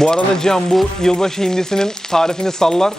Bu arada Cihan bu yılbaşı hindisinin tarifini sallar.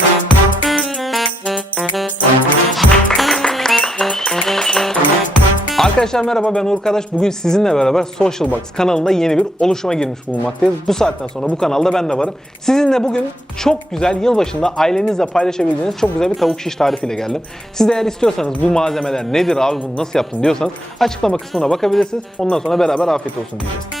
Arkadaşlar merhaba ben Uğur Kardeş. Bugün sizinle beraber Social Box kanalında yeni bir oluşuma girmiş bulunmaktayız. Bu saatten sonra bu kanalda ben de varım. Sizinle bugün çok güzel yılbaşında ailenizle paylaşabileceğiniz çok güzel bir tavuk şiş tarifiyle geldim. Siz de eğer istiyorsanız bu malzemeler nedir abi bunu nasıl yaptın diyorsanız açıklama kısmına bakabilirsiniz. Ondan sonra beraber afiyet olsun diyeceğiz.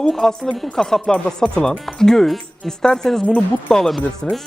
Tavuk aslında bütün kasaplarda satılan göğüs. İsterseniz bunu butla alabilirsiniz.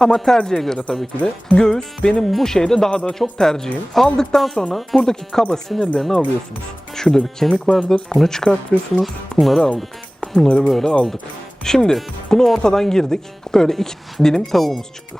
Ama tercihe göre tabii ki de. Göğüs benim bu şeyde daha da çok tercihim. Aldıktan sonra buradaki kaba sinirlerini alıyorsunuz. Şurada bir kemik vardır. Bunu çıkartıyorsunuz. Bunları aldık. Bunları böyle aldık. Şimdi bunu ortadan girdik. Böyle iki dilim tavuğumuz çıktı.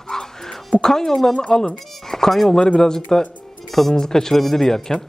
Bu kan yollarını alın. Bu kan yolları birazcık da tadınızı kaçırabilir yerken.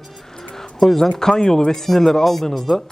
O yüzden kan yolu ve sinirleri aldığınızda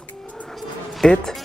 et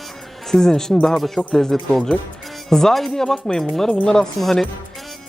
sizin için daha da çok lezzetli olacak. Zayi diye bakmayın bunlara. Bunlar aslında hani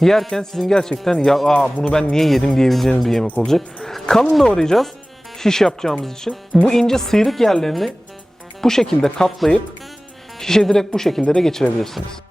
yerken sizin gerçekten ya aa bunu ben niye yedim diyebileceğiniz bir yemek olacak. Kalın doğrayacağız şiş yapacağımız için. Bu ince sıyrık yerlerini bu şekilde katlayıp şişe direkt bu şekilde de geçirebilirsiniz.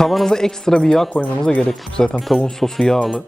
Tavanıza ekstra bir yağ koymanıza gerek yok. Zaten tavuğun sosu yağlı.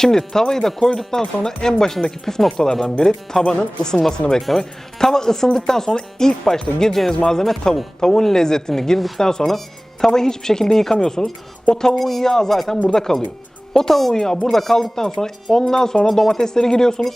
Şimdi tavayı da koyduktan sonra en başındaki püf noktalardan biri tavanın ısınmasını beklemek. Tava ısındıktan sonra ilk başta gireceğiniz malzeme tavuk. Tavuğun lezzetini girdikten sonra tavayı hiçbir şekilde yıkamıyorsunuz. O tavuğun yağı zaten burada kalıyor. O tavuğun yağı burada kaldıktan sonra ondan sonra domatesleri giriyorsunuz.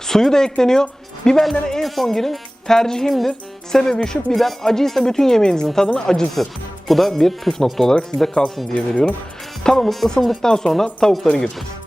Suyu da ekleniyor. Biberlere en son girin. Tercihimdir. Sebebi şu biber acıysa bütün yemeğinizin tadını acıtır. Bu da bir püf nokta olarak sizde kalsın diye veriyorum. Tavamız ısındıktan sonra tavukları gireceğiz.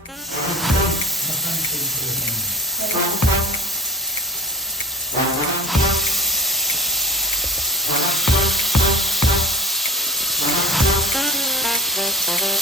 こんに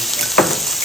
ちは。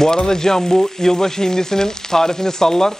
Bu arada Cihan bu yılbaşı hindisinin tarifini sallar.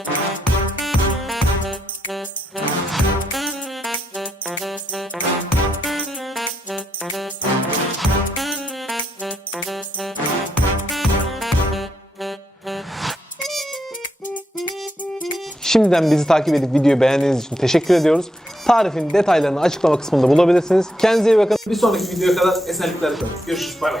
Şimdiden bizi takip edip videoyu beğendiğiniz için teşekkür ediyoruz. Tarifin detaylarını açıklama kısmında bulabilirsiniz. Kendinize iyi bakın. Bir sonraki videoya kadar esenlikler diliyoruz. Görüşürüz. Bay bay.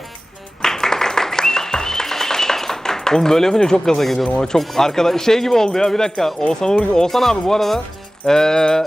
Oğlum böyle yapınca çok gaza geliyorum ama çok arkada şey gibi oldu ya bir dakika. Oğuzhan Uğur gibi. Oğuzhan abi bu arada eee,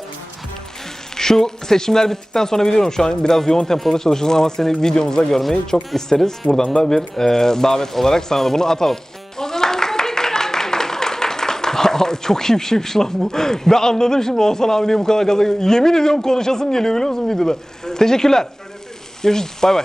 şu seçimler bittikten sonra biliyorum şu an biraz yoğun tempoda çalışıyorsun ama seni videomuzda görmeyi çok isteriz. Buradan da bir eee, davet olarak sana da bunu atalım. O zaman çok Aa, çok iyi bir şeymiş lan bu. Ben anladım şimdi Oğuzhan abi niye bu kadar gaza geliyor. Yemin ediyorum konuşasım geliyor biliyor musun videoda. Teşekkürler. Görüşürüz. Bay bay.